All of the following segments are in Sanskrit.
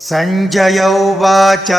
सञ्जय उवाच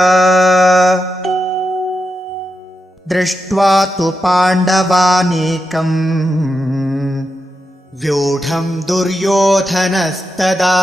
दृष्ट्वा तु पाण्डवानीकम्। व्यूढम् दुर्योधनस्तदा।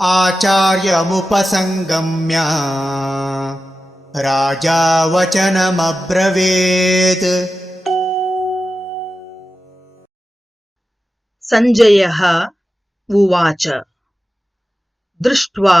आचार्यमुपसङ्गम्य राजा वचनमब्रवीत्। सञ्जयः उवाच दृष्ट्वा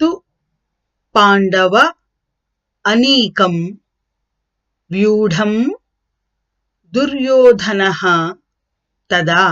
तु पाण्डव अनीकम् व्यूढम् दुर्योधनः तदा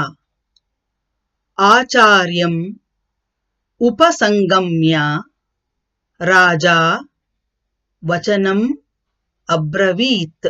आचार्यम् उपसङ्गम्य राजा वचनम् अब्रवीत्।